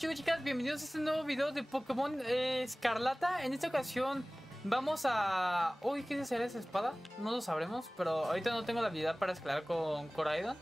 chicos chicas, bienvenidos a este nuevo video de Pokémon eh, Escarlata. En esta ocasión vamos a... Uy, ¿qué será esa espada? No lo sabremos, pero ahorita no tengo la habilidad para escalar con Coraidon.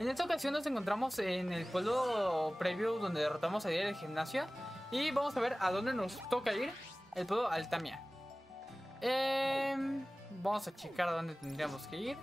En esta ocasión nos encontramos en el pueblo previo donde derrotamos a Dier del gimnasio. Y vamos a ver a dónde nos toca ir, el pueblo Altamia. Eh, Vamos a checar a dónde tendríamos que ir.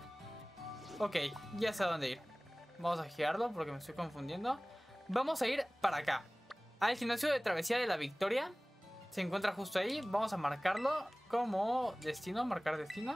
Ok, ya sé a dónde ir. Vamos a girarlo porque me estoy confundiendo. Vamos a ir para acá. Al gimnasio de Travesía de la Victoria. Se encuentra justo ahí. Vamos a marcarlo como destino. Marcar destino.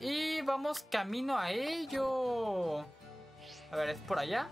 Y vamos camino a ello. A ver, es por allá.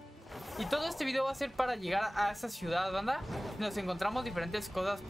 Y todo este video va a ser para llegar a esa ciudad, banda. Nos encontramos diferentes cosas.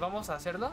vamos a hacerlo.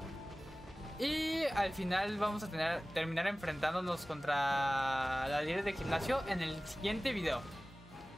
Y al final vamos a tener, terminar enfrentándonos contra la líder de gimnasio en el siguiente video.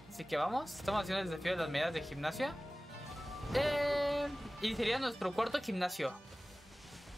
Así que vamos, estamos haciendo el desafío de las medidas de gimnasio. Eh, y sería nuestro cuarto gimnasio.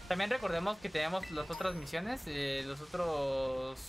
También recordemos que tenemos las otras misiones, eh, los otros...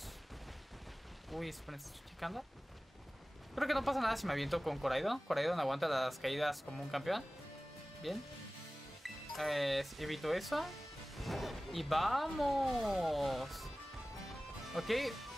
Uy, estoy checando. Creo que no pasa nada si me aviento con Coraidon. Coraidon aguanta las caídas como un campeón. Bien. evito eso. Y vamos. Ok,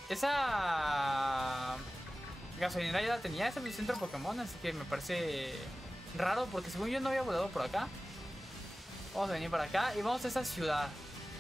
esa gasolinera ya la tenía, ese es el centro Pokémon, así que me parece raro porque según yo no había volado por acá. Vamos a venir para acá y vamos a esa ciudad.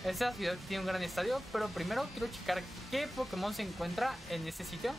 Esta ciudad tiene un gran estadio, pero primero quiero checar qué Pokémon se encuentra en este sitio.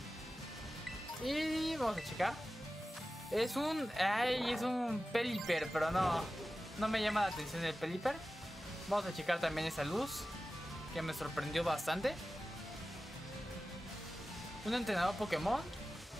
Y vamos a checar. Es un... Ay, es un Pelipper, pero no... No me llama la atención el Pelipper. Vamos a checar también esa luz, que me sorprendió bastante. Un entrenador Pokémon.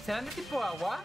¿Será de tipo agua?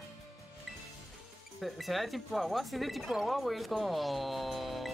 ¿Será de tipo agua? Si es de tipo agua voy a ir con...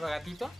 Rogatito.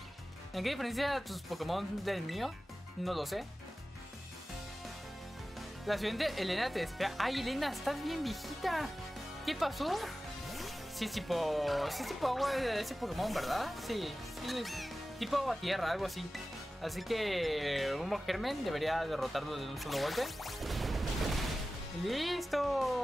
¿En qué diferencia tus Pokémon del mío? No lo sé. La siguiente, Elena te espera. ¡Ay, Elena! ¡Estás bien viejita! ¿Qué pasó? Sí tipo... Sí tipo agua de ese Pokémon, ¿verdad? Sí, sí. Tipo agua-tierra, algo así. Así que... Un Germen debería derrotarlo de un solo golpe. ¡Listo!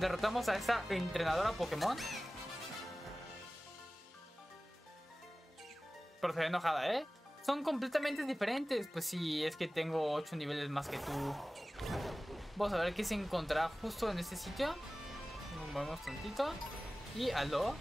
Derrotamos a esa entrenadora Pokémon. Pero se enojada, ¿eh? Son completamente diferentes. Pues sí, es que tengo 8 niveles más que tú. Vamos a ver qué se encontrará justo en este sitio. Nos movemos tantito. Y aló.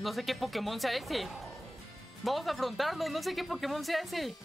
No sé qué Pokémon sea ese. Vamos a afrontarlo. No sé qué Pokémon sea ese.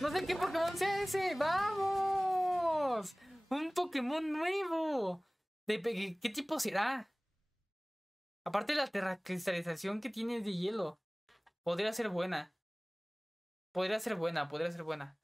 No sé qué Pokémon sea ese. ¡Vamos! Un Pokémon nuevo. ¿De qué tipo será? Aparte de la terracristalización que tiene de hielo. Podría ser buena. Podría ser buena, podría ser buena.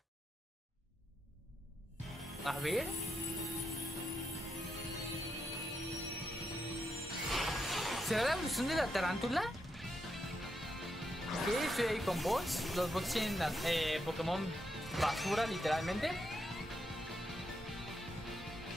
A ver. ¿Será la evolución de la tarántula? Ok, estoy ahí con bots. Los bots tienen eh, Pokémon basura, literalmente.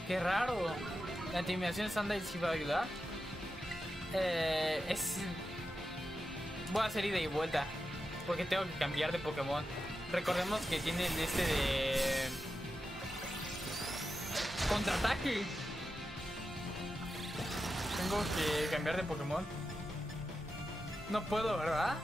Qué raro. La intimidación estándar sí va a ayudar. Eh, es... Voy a hacer ida y vuelta. Porque tengo que cambiar de Pokémon. Recordemos que tiene el este de... Contraataque. Tengo que cambiar de Pokémon. No puedo, ¿verdad?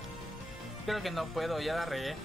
Creo que no puedo, ya la regué.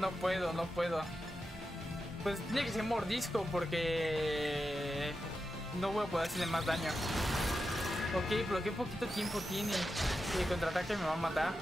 No puedo, no puedo. Pues tiene que ser mordisco porque no voy a poder hacerle más daño. Ok, pero qué poquito tiempo tiene. Si el contraataque me va a matar.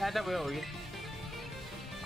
Ah, te voy a huir.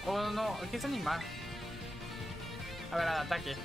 Oh, no, ¿qué es animar? A ver, al ataque.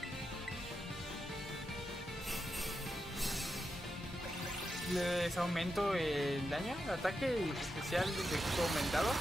Les aumento el daño, el ataque especial de aumentado.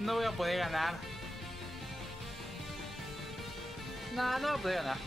No voy a poder ganar. No, no voy a poder ganar.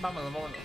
Vámonos, vámonos.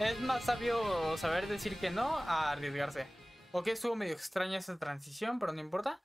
Es más sabio saber decir que no a arriesgarse. Ok, estuvo medio extraña esa transición, pero no importa.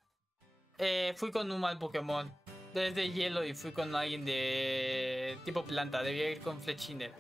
Eh, fui con un mal Pokémon. Desde hielo y fui con alguien de tipo planta. Debía ir con Fletchinder.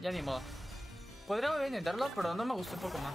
Ya ni modo. Podría volver pero no me gustó un más.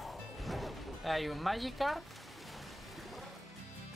Hay un Magikarp.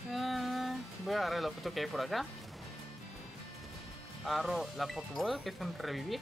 Eh, voy a agarrar la foto que hay por acá. Agarro la Pokéball, que es un revivir.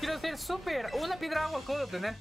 Quiero hacer super. Una piedra agua de obtener.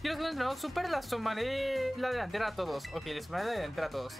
Quiero hacer un entrenador super. La sumaré la delantera a todos. Ok, le sumaré la delantera a todos.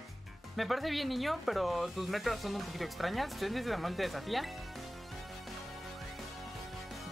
Me parece bien, niño, pero tus metros son un poquito extrañas. Estudiantes de momento desafía.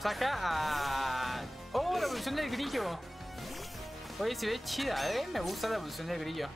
Saca a. ¡Oh! La evolución del grillo. Oye, se ve chida, ¿eh? Me gusta la evolución del grillo.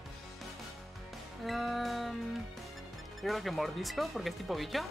Um, yo creo que mordisco, porque es tipo bicho.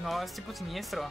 No, es tipo siniestro.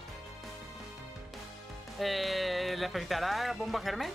Eh, ¿Le afectará bomba germen?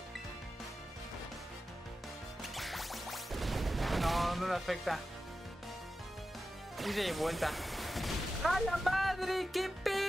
No, no le afecta. Y de vuelta. ¡A la madre! ¡Qué pedo!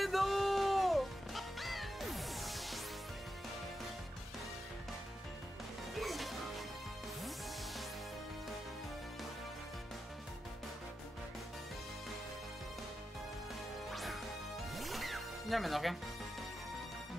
Ya me enojé.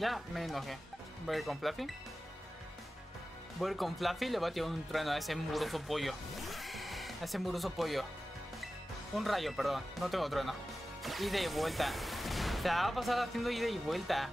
Ya me enojé. Voy a ir con Fluffy. Voy a ir con Fluffy y le voy a tirar un trueno a ese muroso pollo. A ese muroso pollo. Un rayo, perdón. No tengo trueno. Ida y vuelta. Se va a pasar haciendo ida y vuelta.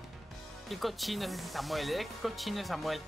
Qué cochino es Samuel, eh. Qué cochino es Samuel.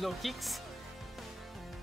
Lo kicks.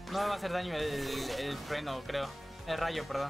No me va a hacer daño el, el freno, creo. El rayo, perdón.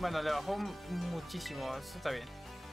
Bueno, le bajó muchísimo. Eso está bien.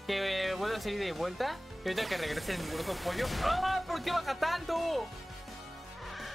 Que eh, vuelva a salir de vuelta. Y ahorita que regrese el grupo pollo. ¡Ah! ¿Por qué baja tanto?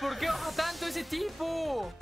¿Por qué baja tanto ese tipo?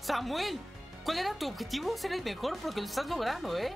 Samuel, ¿cuál era tu objetivo? Ser el mejor porque lo estás logrando, ¿eh?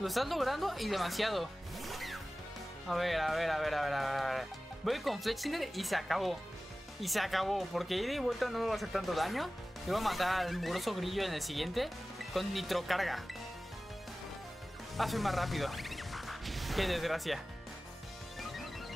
Lo estás logrando y demasiado. A ver, a ver, a ver, a ver, a ver. Voy con Fletchinder y se acabó. Y se acabó, porque ida y vuelta no me va a hacer tanto daño. A matar al mugroso grillo en el siguiente con nitrocarga. Ah, soy más rápido. Qué desgracia.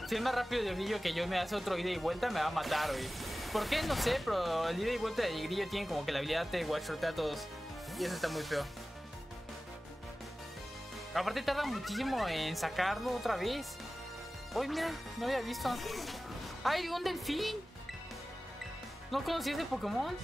Si es más rápido el grillo que yo me hace otro ida y vuelta, me va a matar, güey. ¿Por qué? No sé, pero el ida y vuelta del grillo tiene como que la habilidad de one a todos. Y eso está muy feo. Aparte tarda muchísimo en sacarlo otra vez. Uy, mira, no había visto. ¡Ay, un delfín! No conocí ese Pokémon.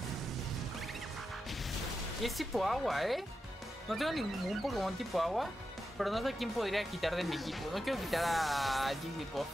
Y es tipo agua, ¿eh? No tengo ningún Pokémon tipo agua. Pero no sé quién podría quitar de mi equipo. No quiero quitar a Jigglypuff.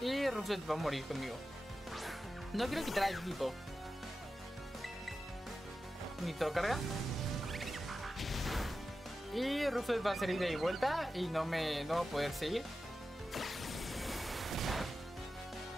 Mm. Y Rufflet va a morir conmigo. No quiero quitar a Jigglypuff. Nitro carga. Y Rufflet va a ida y vuelta y no me no va a poder seguir.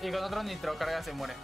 Y con otro nitro carga se muere.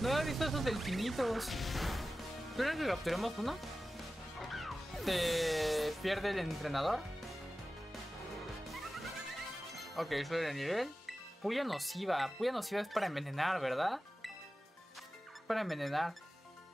No había visto esos delfinitos. ¿Quieren que capturemos uno? Se pierde el entrenador. Ok, sube de nivel. Puya nociva. Puya nociva es para envenenar, ¿verdad? Para envenenar.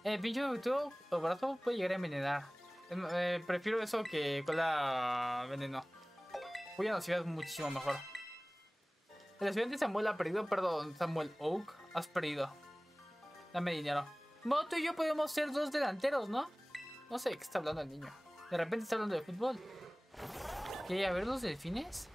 El pinche o brazo puede llegar a envenenar. Eh, prefiero eso que cola veneno. Puya nociva es muchísimo mejor. El estudiante Samuel ha perdido, perdón, Samuel Oak, has perdido. Dame dinero. Moto y yo podemos ser dos delanteros, ¿no? No sé de qué está hablando el niño. De repente está hablando de fútbol. ¿Qué? A ver los delfines.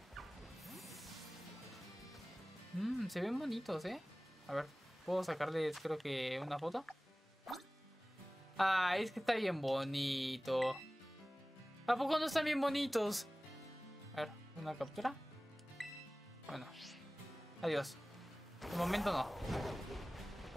Mmm, se ven bonitos, ¿eh? A ver, ¿puedo sacarles creo que una foto? Ah, es que está bien bonito. ¿A poco no están bien bonitos? A ver, una captura. Bueno. Adiós. De momento no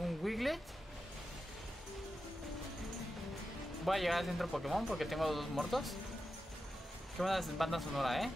un Wiglet. Voy a llegar al centro Pokémon porque tengo dos muertos. Qué buena banda sonora, ¿eh?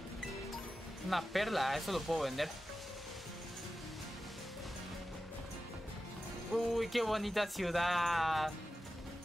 Una perla, eso lo puedo vender. Uy, qué bonita ciudad.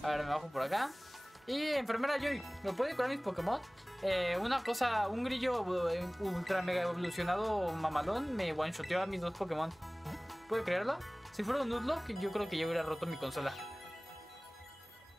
A ver, me bajo por acá. Y enfermera Joy, ¿me puede curar mis Pokémon? Eh, una cosa, un grillo ultra mega evolucionado mamalón me one-shoteó a mis dos Pokémon. ¿Puede creerlo? Si fuera un Nuzlocke, yo creo que ya hubiera roto mi consola.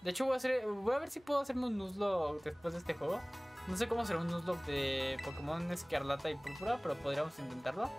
De hecho, voy a hacer. Voy a ver si puedo hacerme un Nuzlocke después de este juego. No sé cómo será un Nuzlocke de Pokémon Escarlata y Púrpura, pero podríamos intentarlo.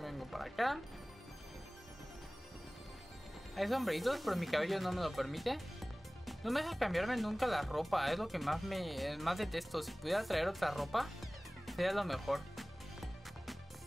Vengo para acá. Hay sombreritos, pero mi cabello no me lo permite. No me deja cambiarme nunca la ropa, es lo que más me más detesto. Si pudiera traer otra ropa, sería lo mejor.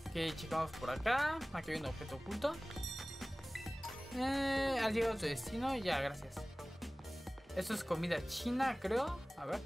Ok, checamos por acá. Aquí hay un objeto oculto. Eh, has llegado a tu destino, ya, gracias. Esto es comida china, creo. A ver.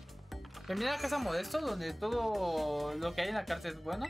Bienvenida a casa modesto, donde todo lo que hay en la carta es bueno.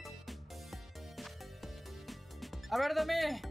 A ver, dame.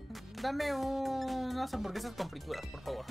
Dame unas hamburguesas con frituras, por favor.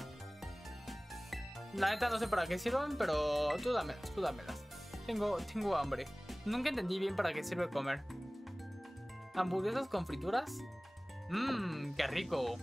La neta no sé para qué sirven, pero tú dámelas, tú dámelas. Tengo, tengo hambre. Nunca entendí bien para qué sirve comer. ¿Hamburguesas con frituras? Mmm, qué rico.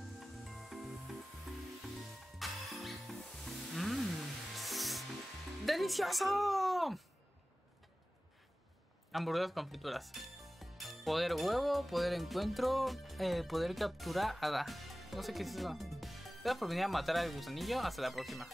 Mmm. ¡Delicioso! Hamburguesas con frituras. Poder huevo, poder encuentro, eh, poder capturar hada. No sé qué es eso. Gracias por venir a matar al gusanillo. Hasta la próxima.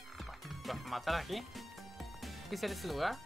Matar aquí. ¿Qué es este lugar?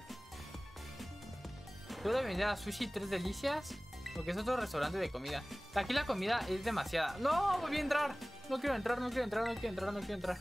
Puedo venir a Sushi Tres Delicias. Porque es otro restaurante de comida. Aquí la comida es demasiada. ¡No! Volví a entrar. No quiero entrar, no quiero entrar, no quiero entrar, no quiero entrar.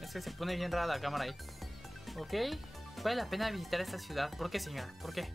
Es que se pone bien rara la cámara ahí. Ok. Vale la pena visitar esta ciudad. ¿Por qué, señora? ¿Por qué?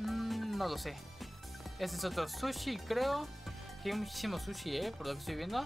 Mm, no lo sé. Este es otro sushi, creo. Hay muchísimo sushi, ¿eh? Por lo que estoy viendo.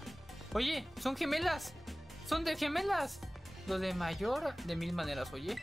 Oye, son gemelas. Son de gemelas. Lo de mayor de mil maneras, oye.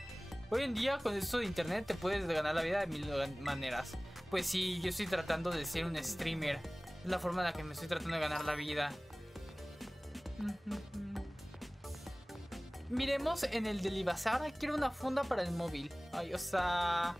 Hoy en día con esto de internet te puedes ganar la vida de mil maneras. Pues sí, yo estoy tratando de ser un streamer. Es la forma en la que me estoy tratando de ganar la vida. Miremos en el del Ibazar. Quiero una funda para el móvil. Ay, o sea...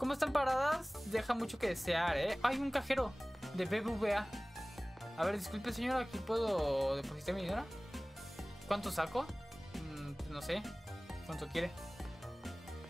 ¿Cómo están paradas? Deja mucho que desear, ¿eh? Hay un cajero de BBVA. A ver, disculpe, señora. ¿Aquí puedo depositar mi dinero? ¿Cuánto saco? Mm, no sé. ¿Cuánto quiere?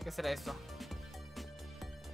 ¿Qué será esto?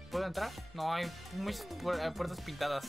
¿Puedo entrar? No, hay muchas eh, puertas pintadas.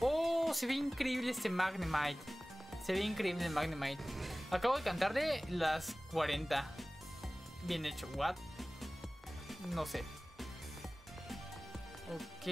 ¡Oh! Se ve increíble este Magnemite. Se ve increíble el Magnemite. Acabo de cantar de las 40. Bien hecho. ¿What? No sé. Ok.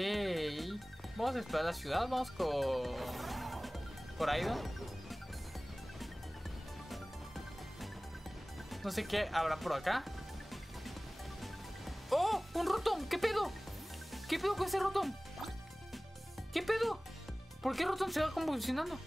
Vamos a explorar la ciudad. Vamos con... Por ahí, ¿no? Sé qué habrá por acá. ¡Oh! ¡Un Rotom! ¿Qué pedo? ¿Qué pedo con ese Rotom? ¿Qué pedo? ¿Por qué Rotom se va convulsionando?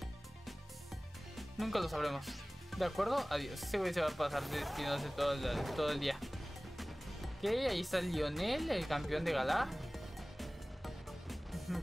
Nunca lo sabremos. ¿De acuerdo? Adiós. Ese güey se va a pasar despidiéndose todo el, todo el día. Ok, ahí está Lionel, el campeón de Galar.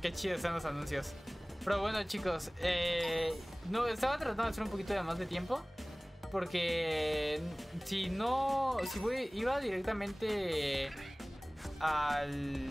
Qué chido están los anuncios. Pero bueno, chicos, eh, no, estaba tratando de hacer un poquito de más de tiempo. Porque si no, si iba directamente al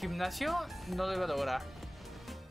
gimnasio, no lo iba a lograr.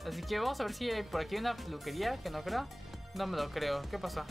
Así que vamos a ver si hay por aquí una peluquería, que no creo. No me lo creo. ¿Qué pasó?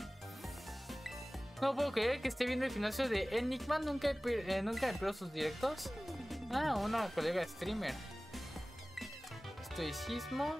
No puedo creer que esté viendo el gimnasio de Enigma. Nunca, eh, nunca empleó sus directos. Ah, una colega streamer. Estoicismo.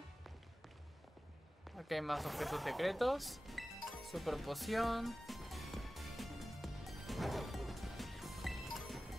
Aquí hay más objetos secretos. Super poción.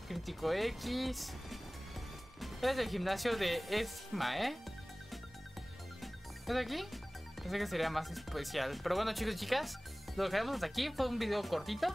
Crítico X. Es el gimnasio de Esma, ¿eh? ¿Es aquí? Pensé que sería más especial. Pero bueno, chicos y chicas, lo dejaremos hasta aquí. Fue un video cortito.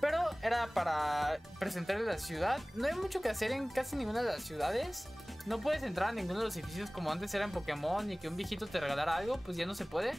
Pero era para presentarles la ciudad. No hay mucho que hacer en casi ninguna de las ciudades. No puedes entrar a ninguno de los edificios como antes era en Pokémon y que un viejito te regalara algo, pues ya no se puede.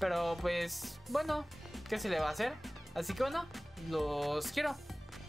Pero pues, bueno, ¿qué se le va a hacer? Así que bueno, los quiero.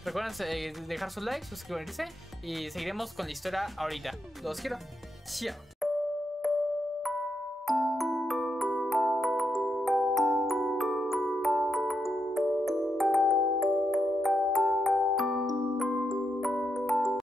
Recuerden eh, dejar su like, suscribirse y seguiremos con la historia ahorita. Los quiero. Chao.